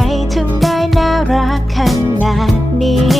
ไรถึงได้น่ารักขนาดนี้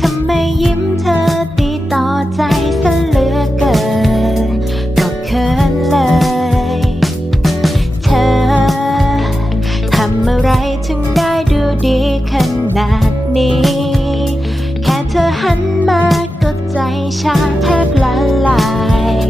ทำไมยิ้มเธอตีต่อใจซเหลือเกินก็เขินเลย เธอทำอะไรถึงได้ดูดีขนาดนี้ แค่เธอหันมาก็ใจชาแทบละลาย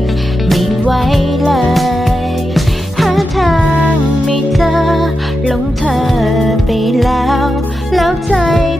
ไปแล้ว แล้วใจ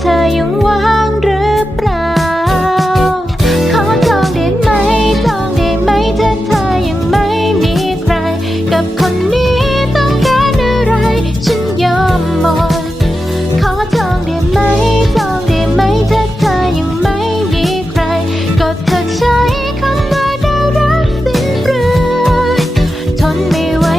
เธอยังว่าง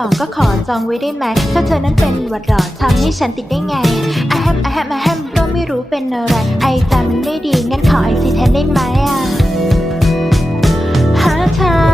ของก็ขอจองไว้ได้ไหมถ้าเธอนั้นเป็นวัดหรอทำให้ฉันติดได้ไงอะแฮมอะแฮมอะแฮมก็ไม่รู้เป็นอะไร ไอจามันไม่ดีงั้นขอไอซีแทนได้ไหมอะหาเธอ